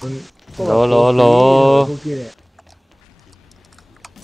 ตกเฉยมันโลโลโล พวกที่เนี่ย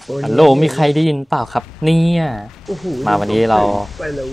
โอ้ยฮัลโหลมีใครได้ยินเปล่าครับ เนี่ย โอ้โหมาวันนี้เรา ไปแล้ว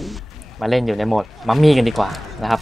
มาเล่นอยู่ในโหมดมัมมี่กันดีกว่านะครับ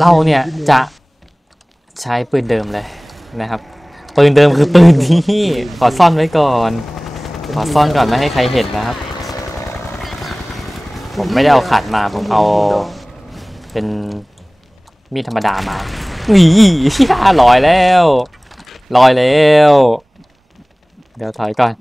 เราเนี่ยจะใช้ปืนเดิมเลยนะครับ ปืนเดิมคือปืนนี้ขอซ่อนไว้ก่อน ขอซ่อนก่อนไม่ให้ใครเห็นนะครับ ผมไม่ได้เอาขัดมาผมเอา เป็นมีดธรรมดามา หนีฮ่าลอยแล้วลอยแล้ว เดี๋ยวถอยก่อน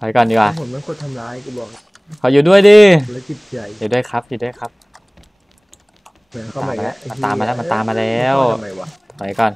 ถอยก่อนดีกว่าผมไม่คนทำร้ายกูบอกขออยู่ด้วยดิแล้วจิตใจอยู่ด้วยครับอยู่ด้วยครับเหมือนเข้ามาอีกแล้วมันตามมาแล้วมันตามมาแล้วทำไมวะถอยก่อน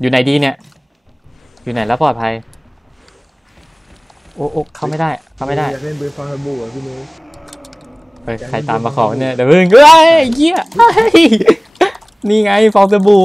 อยู่ไหนดีเนี่ย อยู่ไหนแล้วปลอดภัยโอ้โอ้เข้าไม่ได้เข้าไม่ได้อยากเล่นปืนฟองสบู่อะพี่นุ้ยเฮ้ยใครตามมาขอเนี่ยเดี๋ยวเพิ่งเฮ้ยเหี้ยเฮ้ย นี่ไงฟองสบู่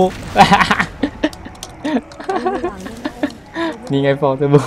นี่ไงฟองสบู่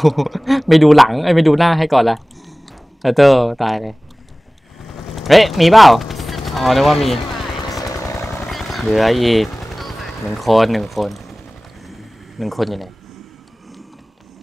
ไม่ดูหลังไอ้ยไม่ดูหน้าให้ก่อนละเออเตอร์ตายเลย เฮ้ยมีเปล่า อ๋อนึกว่ามี เหลืออีกหนึ่งคนหนึ่งคนหนึ่งคนอยู่ไหน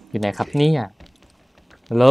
อยู่ไหนครับเนี่ยฮัลโหล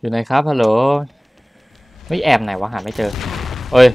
อยู่ไหนครับฮัลโหล ไม่แอบไหนวะหาไม่เจอ เอ้ย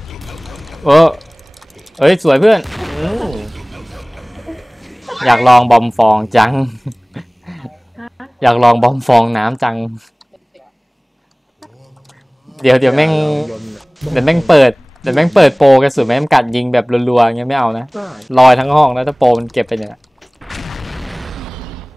เออ เอ้ยสวยเพื่อนอืมอยากลองบอมฟองจัง อยากลองบอมฟองน้ำจัง เดี๋ยวเดี๋ยวแม่งบนน่ะเดี๋ยวแม่งเปิดเดี๋ยวแม่งเปิดโปรกระสุนแม่งกัดยิงแบบรัวๆอย่างเงี้ยไม่เอานะได้ลอยทั้งห้องแล้วถ้าโปรมันเก็บไปเนี่ย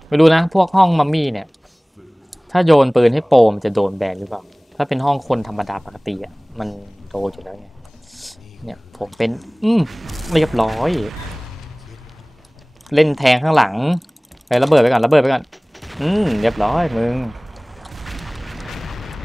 ไม่รู้นะ พวกห้องมัมมี่เนี่ย ถ้าโยนปืนให้โปรมันจะโดนแบนหรือเปล่า ถ้าเป็นห้องคนธรรมดาปกติอะมันโดนอยู่แล้วไง เนี่ยผมเป็น อืมเรียบร้อย เล่นแทงข้างหลังไประเบิดไปก่อนระเบิดไปก่อน อืมเรียบร้อยมึง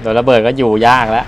เดี๋ยวระเบิดก็อยู่ยากแล้ว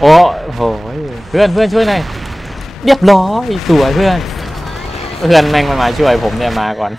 โอ้โหเพื่อนเพื่อนช่วยหน่อยเรียบร้อยสวยเพื่อน เพื่อนแม่งมามาช่วยผมเนี่ยมาก่อน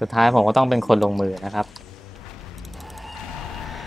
สุดท้ายผมก็ต้องเป็นคนลงมือนะครับ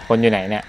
คนอยู่ไหนเนี่ย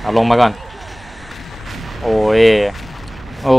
เอาลงมาก่อน โอ้ย โอ้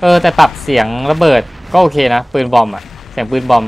เออ แต่ปรับเสียงระเบิดก็โอเคนะ ปืนบอมอะเสียงปืนบอม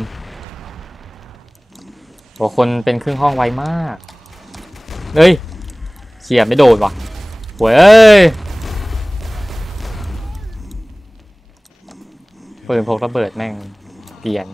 โอ้คนเป็นครึ่งห้องไวมาก เฮ้ยเขี่ยไม่โดนว่ะโว้ยเอ้ยปืนพกระเบิดแม่งเปลี่ยน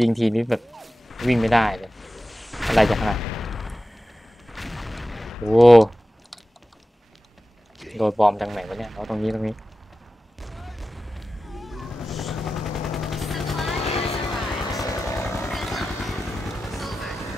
ยิงทีนี้แบบวิ่งไม่ได้เลย อะไรจะขนาดโอ้ โดนบอมจากไหนวะเนี่ยเอาตรงนี้ตรงนี้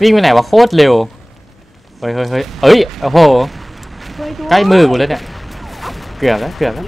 วิ่งไปไหนวะโคตรเร็ว เฮ้ยเฮ้ยเฮ้ยเอ้ย โอ้โห ใกล้มือกูแล้วเนี่ย เกือบแล้ว เกือบแล้ว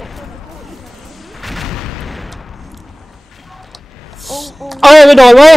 โอ้งโอ้งเอ้ยไม่โดนเว้ย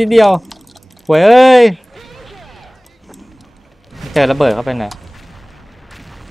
นิดเดียวเว้ยเอ้ยเจอระเบิดเข้าไปหน่อย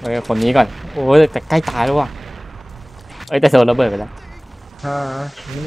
เฮ้ยคนนี้ก่อน โอ้ยแต่ใกล้ตายแล้วว่ะเอ้ยแต่โดนระเบิดไปแล้วฮ่านี่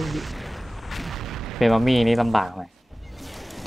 เป็นมัมมี่นี่ลำบากหน่อย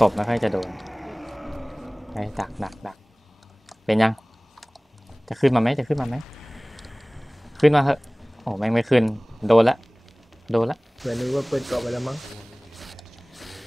ตบไม่ค่อยจะโดนไอ้ดักดักดักเป็นยัง จะขึ้นมาไหมจะขึ้นมาไหมขึ้นมาเถอะโอ้แม่งไม่ขึ้น โดนละโดนละเหมือนนึกว่าเปิดกรอบไปแล้วมั้ง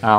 เอา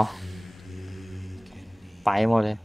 ไปหมดเลย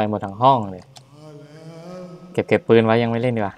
ไปหมดทั้งห้องเลย เก็บเก็บปืนไว้ยังไม่เล่นดีกว่า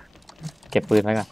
เก็บปืนไว้ก่อน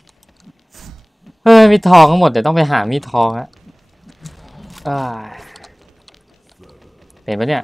เฮ้ยมีทองทั้งหมดเดี๋ยวต้องไปหามีดทองอะอ้ายเป็นปะเนี่ย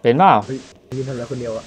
เป็นเปล่ายืนทำอะไรคนเดียวอะ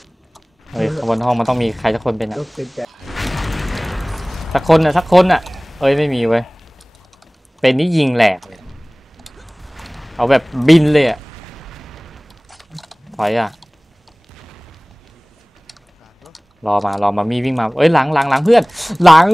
เฮ้ยข้างบนห้องมันต้องมีใครสักคนเป็นอะก็เป็นใจสักคนอะสักคนอะเอ้ยไม่มีเว้ย เป็นนี่ยิงแหลกเลยเอาแบบบินเลยอะถอยอะ รอมารอมามีวิ่งมา เอ้ยหลังหลังหลังเพื่อน หลัง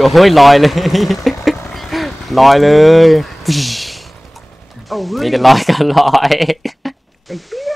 โอ้ยลอยเลย ลอยเลยเอ้าเฮ้ยมีแต่ลอยกันลอยไอ้เหี้ย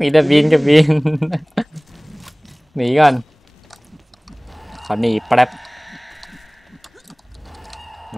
มีแต่บินกับบินหนีก่อนขอหนีแป๊บ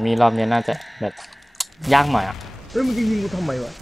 มีรอบนี้น่าจะแบบยากหน่อยอะเฮ้ยมึงจะยิงกูทำไมวะ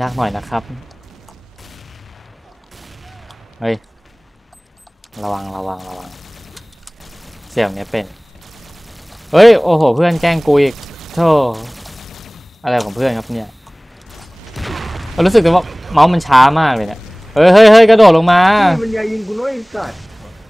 ยากหน่อยนะครับ เฮ้ย ระวังระวังระวัง เสี่ยงเนี้ยเป็น เฮ้ย โอ้โห เพื่อนแกล้งกูอีกโธ่อะไรของเพื่อนครับเนี่ยเรารู้สึกเลยว่าเมาส์มันช้ามากเลยเนี่ย เฮ้ยเฮ้ยเฮ้ยกระโดดลงมา มันยายิงกูน้อยไอ้สัตว์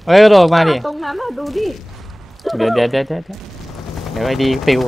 เฮ้ยกระโดดลงมาดิ ตรงนั้นอะดูดิ เดี๋ยวเดี๋ยวเดี๋ยวเดี๋ยวเดี๋ยวไอ้ดีติว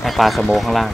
ให้ปลาสโมข้างล่าง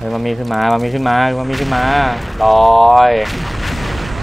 เฮ้ยมันมีขึ้นมามันมีขึ้นมามันมีขึ้นมาลอย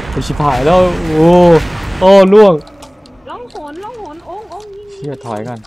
โอ้ยชิบหายแล้วโอ้โอ้ล่วงล่องหนล่องหนโองโองยิงเชี่ยถอยก่อน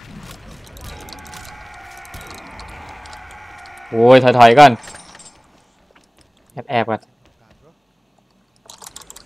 โอ้ยถอยถอยก่อนแอบแอบก่อน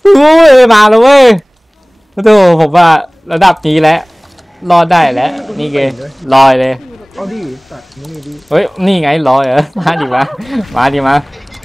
โอ้ยมาแล้วเว้ยโอ้โหผมว่าระดับนี้แล้วรอดได้แล้วนี่ไงลอยเลย เอาดิสัตว์มึงนี่ดิเฮ้ย นี่ไงรอยเหรอมาดิมา มาดิมา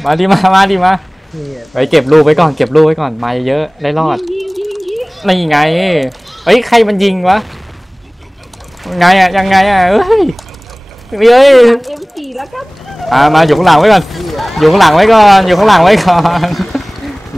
มาดิมา มาดิมา นี่อะไปเก็บลูกไว้ก่อน เก็บลูกไว้ก่อน มาเยอะๆได้รอดยิงยิงยิงนี่ไง เฮ้ย ใครมันยิงวะ ไงอะยังไงอะเฮ้ยเฮ้ย เอ็มสี่แล้วกันมามาอยู่ข้างหลังไว้ก่อน อยู่ข้างหลังไว้ก่อน อยู่ข้างหลังไว้ก่อน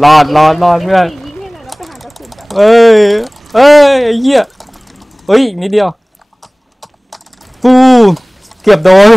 รอดรอดรอดเพื่อนยิงให้หน่อยแล้วไปหากระสุนกันเอ้ยเอ้ยไอ้เหี้ยเฮ้ยอีกนิดเดียว ปูเกือบโดน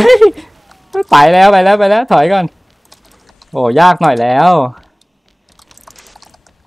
ไปแล้วไปแล้วไปแล้ว ถอยก่อน โอ้ยากหน่อยแล้ว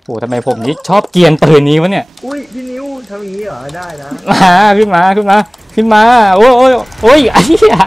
โอ้ทำไมผมนี่ชอบเกรียนปืนนี้วะเนี่ย อุ้ยพี่นิ้วทำอย่างนี้เหรอได้นะมาขึ้นมาขึ้นมา ขึ้นมา โอ้ยโอ้ยโอ้ยไอ้เหี้ย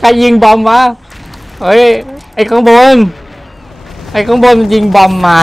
ใครยิงบอมวะเฮ้ยไอ้ข้างบน ไอ้ข้างบนมันยิงบอมมา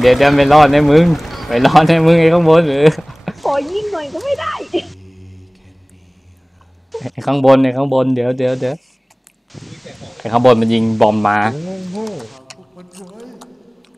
เดี๋ยวเดี๋ยวไม่รอดแน่มึงไม่รอดแน่มึงไอ้ข้างบนหรือขอยิงหน่อยก็ไม่ได้ ไอ้ข้างบนไอ้ข้างบนเดี๋ยวเดี๋ยวเดี๋ยวไอ้ข้างบนมันยิงบอมมาโง่โง่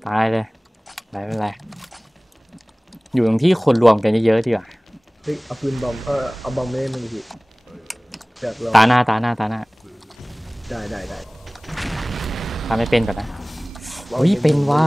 ตายเลยไม่เป็นไรอยู่ตรงที่คนรวมกันเยอะๆดีกว่าเฮ้ยเอาปืนบอมเออเอาบอมเล่นมึงสิแบบเราตาหน้าตาหน้าตาหน้าได้ได้ได้ทำไม่เป็นก่อนนะเฮ้ยเป็นว่า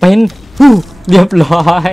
เป็นฮู้เรียบร้อย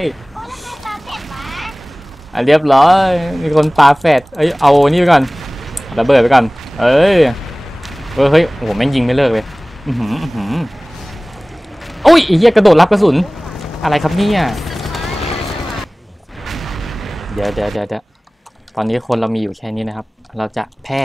อะเรียบร้อย มีคนปาแฟดเอ้ย เอานี่ไปก่อนระเบิดไปก่อน เอ้ย เฮ้ยเฮ้ยโอ้โห แม่งยิงไม่เลิกเลยอือหืออื้อหือโอ้ยไอ้เหี้ยกระโดดรับกระสุน อะไรครับเนี่ย เดี๋ยวเดี๋ยวเดี๋ยวเดี๋ยวตอนนี้คนเรามีอยู่แค่นี้นะครับ เราจะแพร่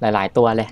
หลาย ๆ ตัวเลย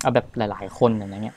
เอาแบบหลาย ๆ คนอะไรเงี้ย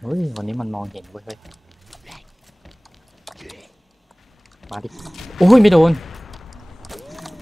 เฮ้ย วันนี้มันมองเห็นเว้ยเฮ้ย มาดิโอ้ยไม่โดน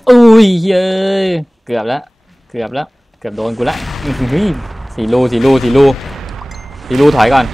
อุ้ยเย้ยเกือบแล้วเกือบแล้วเกือบโดนกูละอื้อหือสีรูสีรูสีรูสีรูถอยก่อน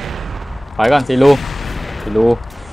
ถอยก่อนสีรูสีรู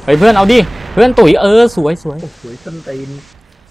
เฮ้ยเพื่อนเอาดิเพื่อนตุ๋ยเออสวยสวยโอ้โหส้นตีน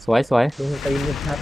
สวยสวยลงตีนกันชัด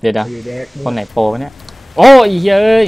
เดี๋ยวเดี๋ยวอยู่แดกคนไหนโปรวะเนี่ยโอ้ยเฮ้ย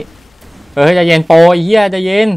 เอ้ยใจะเย็นโปรไอ้เหี้ยใจะเย็น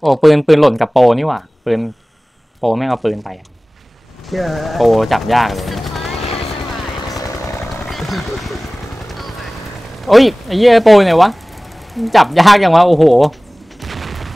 โอ้ปืนปืนหล่นกับโปรนี่หว่าปืนโปร แม่งเอาปืนไปอะเชื่อโปรจับยากเลยเนี่ยโอ้ยไอ้เหี้ยโปรไหนวะ จับยากอย่างวะโอ้โห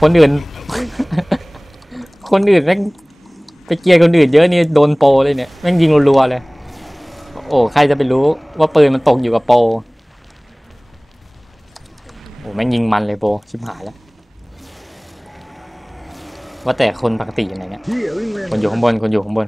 คนอื่น คนอื่นแม่งไปเกลียร์คนอื่นเยอะนี่โดนโปรเลยเนี่ยแม่งยิงรัวๆเลย โอ้ใครจะไปรู้ว่าปืนมันตกอยู่กับโปรโอ้แม่งยิงมันเลยโบชิบหายแล้ว ว่าแต่คนปกติอยู่ไหนเนี่ยเฮียวิ่งเลยคนอยู่ข้างบนคนอยู่ข้างบน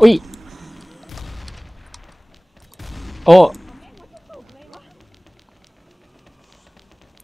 อุ้ย โอ้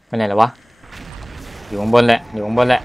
ไปไหนแล้ววะ อยู่ข้างบนแหละ อยู่ข้างบนแหละ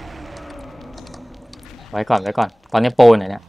ไว้ก่อนไว้ก่อน ตอนนี้โปรไหนเนี่ย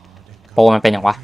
โปรมันเป็นอย่างวะ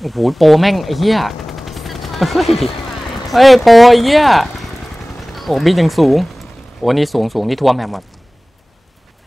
โอ้โหโปรแม่งไอ้เหี้ย เฮ้ย เฮ้ยโปรไอ้เหี้ย โอ้บินยังสูง โอ้นี่สูงสูงที่ท่วมแมปหมด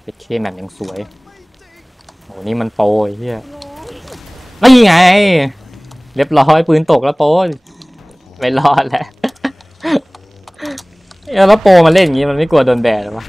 เป็นเคแมปยังสวย โอ้นี่มันโปรเหี้ยไม่ยิงไง เรียบร้อยปืนตกแล้วโปรไม่รอดแล้วเอ้ยแล้วโปรมาเล่นอย่างงี้มันไม่กลัวโดนแบนหรอวะ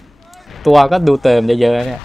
ตัวก็ดูเติมเยอะๆเนี่ย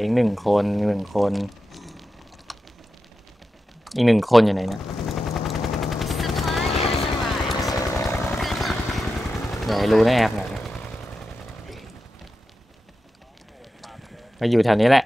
อีกหนึ่งคนหนึ่งคน อีกหนึ่งคนอยู่ไหนเนี่ย อย่าให้รู้นะแอบหน่อยมาอยู่แถวนี้แหละ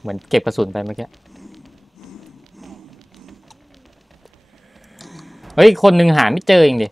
เหมือนเก็บกระสุนไปเมื่อกี้ เฮ้ย คนหนึ่งหาไม่เจอเองดิ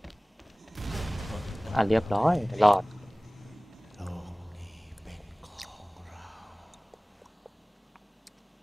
อะเรียบร้อยรอด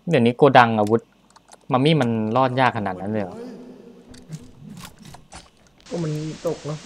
เดี๋ยวนี้โกดังอาวุธมัมมี่มันรอดยากขนาดนั้นเลยเหรอ ก็มันตกเนาะ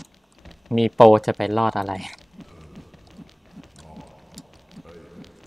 มีโปรจะไปรอดอะไร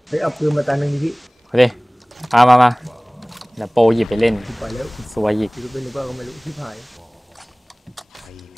เฮ้ยเอาปืนมาตาหนึ่งดิพี่เอาดิมามามาเดี๋ยวโปรหยิบไปเล่นพี่ไปแล้วสวยอีก พี่รู้เป็นหรือเปล่าก็ไม่รู้พี่พาย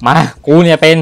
มา กูเนี่ยเป็น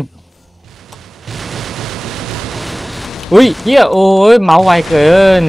อุ้ยเฮียโอ้ยเมาส์ไวเกิน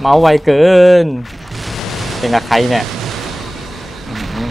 เมาส์ไวเกิน เป็นกับใครเนี่ยอื้อหือ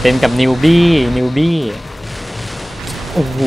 เป็นกับนิวบี้ นิวบี้ โอ้โห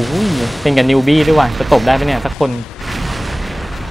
เป็นกับนิวบี้ด้วยว่ะจะตบได้ไหมเนี่ยสักคน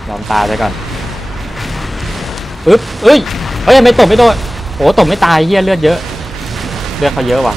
ยอมตายไปก่อนอึ๊บเอ้ยเฮ้ยไม่ตบไม่โดนโอ้ตบไม่ตายเฮียเลือดเยอะ เลือดเขาเยอะว่ะ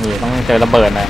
นี่ต้องเจอระเบิดน่อย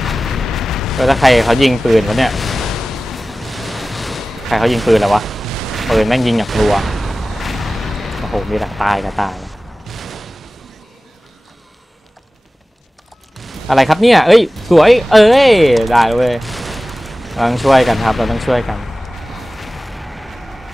เออถ้าใครเขายิงปืนวะเนี่ยใครเขายิงปืนแล้ววะปืนแม่งยิงอย่างรัวโอ้โหมีแต่ตายกับตาย อะไรครับเนี่ย เอ้ย สวย เอ้ย ได้เว้ยเราต้องช่วยกันครับ เราต้องช่วยกัน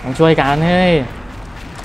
ต้องช่วยกันเฮ้ย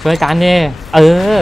ช่วยกันเนี่ยเออ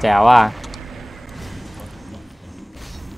แจ๋วอะ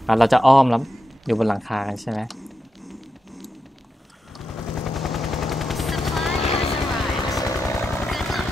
อะเราจะอ้อมแล้วอยู่บนหลังคากันใช่ไหม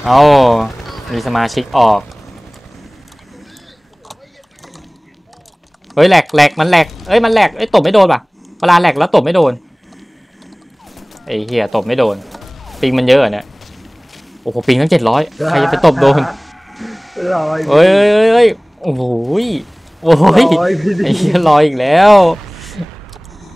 เอามีสมาชิกออก เฮ้ยแหลกแหลกมันแหลกเอ้ยมันแหลกเอ้ยตบไม่โดนป่ะเวลาแหลกแล้วตบไม่โดนไอ้เหี้ยตบไม่โดน ปิงมันเยอะอะเนี่ยโอ้โหปิงตั้งเจ็ดร้อยใครจะไปตบโดนลอยเอ้ยเอ้ยเอ้ยเอ้ยโอ้โหยโอ้โหยลอยพี่ดิไอ้เหี้ยลอยอีกแล้ว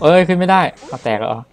เอ้ยขึ้นไม่ได้เอาแตกแล้วเหรอ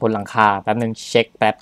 บนหลังคาแป๊บหนึ่งเช็คแป๊บ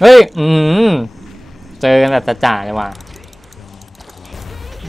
เฮ้ย อืม เจอกันแบบจ่าๆเลยว่ะ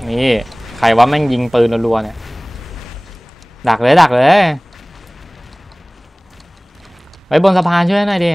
นี่ใครว่าแม่งยิงปืนรัวๆเนี่ย ดักเลยดักเลยไว้บนสะพานช่วยหน่อยดิ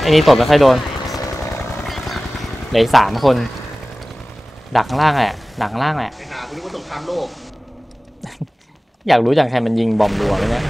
ไอ้นี่ตบไม่ค่อยโดนเหลืออกสามคน ดักข้างล่างแหละดักข้างล่างแหละไปหาคุณนึกว่าสงครามโลก อยากรู้จังใครมันยิงบอมรัวไหมเนี่ย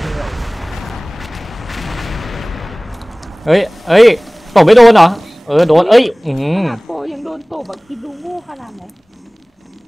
เฮ้ยเฮ้ยตบไม่โดนเหรอ เออโดน เอ้ย อืมข นาดโปรยังโดนตบแบบคิดดูโง่ขนาดไหน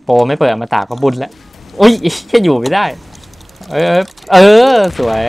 โปรไม่เปิดอมาตาก็บุญแล้วอุ้ยแค่อยู่ไม่ได้ เออ เออ สวย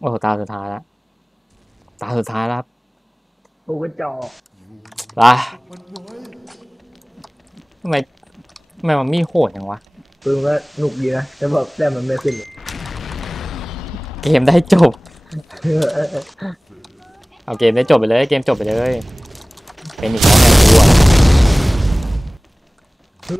โอ้โหตาสุดท้ายแล้วตาสุดท้ายแล้วครับโอ้กระจอกไปทำไมทำไมมันมีโหดอย่างวะปืนก็หนุกดีนะแต่แบบแต่มันไม่ขึ้นเลยเกมได้จบ เอาเกมได้จบไปเลยเกมจบไปเลย เป็นอีกแล้วแม่งกูอะ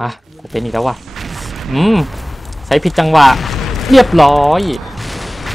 อะกูเป็นอีกแล้วว่ะอืมใช้ผิดจังหวะ เรียบร้อย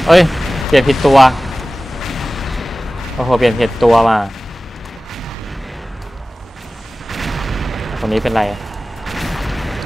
เอ้ย เปลี่ยนผิดตัวโอ้โหเปลี่ยนผิดตัวมาคนนี้เป็นไร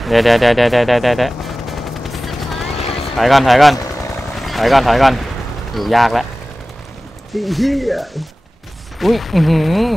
เดี๋ยวเดี๋ยวเดี๋ยวเดี๋ยวเดี๋ยวเดี๋ยวเดี๋ยวถอยก่อนถอยก่อนถอยก่อนถอยก่อนอยู่ยากแล้วพี่เฮีย อุ้ยอือหือ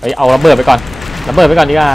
เฮ้ยเอาระเบิดไปก่อนระเบิดไปก่อนดีกว่า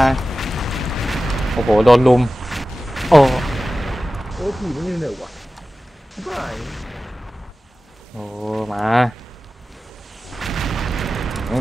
โอ้โหโดนลุม โอ้โอ้ผีมันอยู่ไหนวะไม่โอ้มา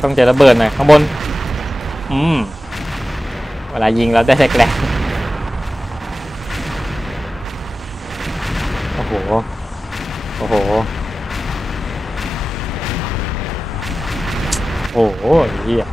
ต้องเจอระเบิดหน่อยข้างบน อืมเวลายิงแล้วได้แรงๆโอ้โห โอ้โห โอ้โหเฮีย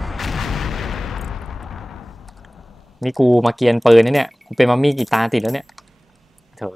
นี่กูมาเกียนปืนนี่เนี่ยกูเป็นมัมมี่กี่ตาติดแล้วเนี่ยเถอะ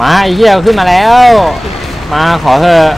มาไอ้เหี้ยขึ้นมาแล้ว มาขอเถอะ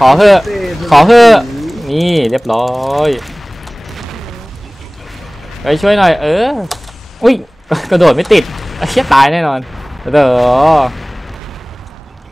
ขอเถอะขอเถอะนี่เรียบร้อยไปช่วยหน่อย เออ อุ้ยกระโดดไม่ติดเชี่ยตายแน่นอนเด้อ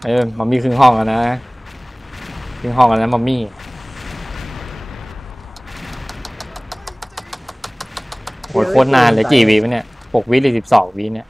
เออมัมมี่ครึ่งห้องแล้วนะ ครึ่งห้องแล้วนะมัมมี่โหยโคตรนานเลยกี่วิวะเนี่ยหกวิหรือสิบสองวิเนี่ย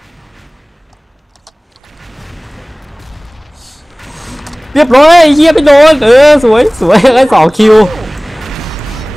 เรียบร้อยไอ้เฮียไปโดน เออ สวยสวยได้สองคิว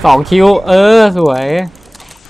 สองคิว เออ สวย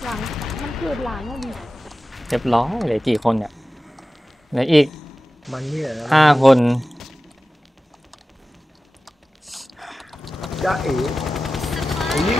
หลัง มันเกิดหลังอะดิเรียบร้อยเหลือกี่คนเนี่ยเหลืออีกมันเนี่ยนะห้าคน จ้าเอ๋ไอ้นี่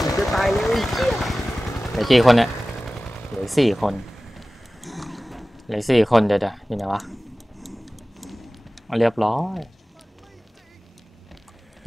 ผมจะตายเลยเหลือกี่คนเนี่ยเหลือสี่คนเหลือสี่คนเดี๋ยวเดี๋ยวอยู่ไหนวะเอาเรียบร้อย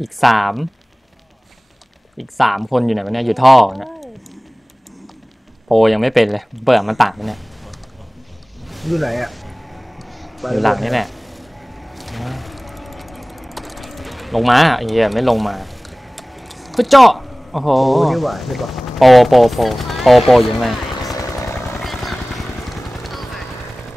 อีกสามอีกสามคนอยู่ไหนวะเนี่ยอยู่ท่อเนี่ยเอ้ยโปรยังไม่เป็นเลยเปิดมันต่างกันเนี่ยอยู่ไหนอะอยู่หลังนี่แหละ ลงมาไอ้เหี้ยไม่ลงมาเพื่อเจาะโอ้โหโอ้นี่หว่าใช่ปะโปรโปรโปรโปรโปรอยู่ข้างใน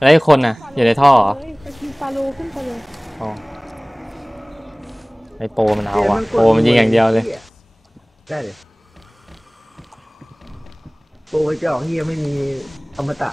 แล้วไอ้คนน่ะ อยู่ในท่อเหรอเฮ้ยสกิลฟาโลขึ้นไปเลยอ๋อไอ้โปรมันเอาอะโปรมันยิงอย่างเดียวเลย ได้เลยโปรไอ้เจ้าเฮียไม่มีอมตะ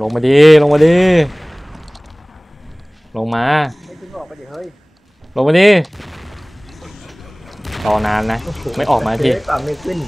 ลงมาดิลงมาดิ ลงมา ไม่ถึงออกไปดิเฮ้ยลงมาดิรอนานนะโอ้โหไม่ออกมาทีเจ๊ปรับไม่ขึ้น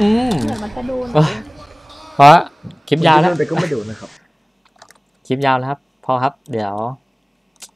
อืมเหมือนมันจะโดนเอ้ยเพราะคลิปยาวแล้วแต่ก็ไม่โดนนะครับ คลิปยาวแล้วครับ พอครับ เดี๋ยว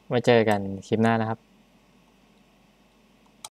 ไว้เจอกันคลิปหน้านะครับ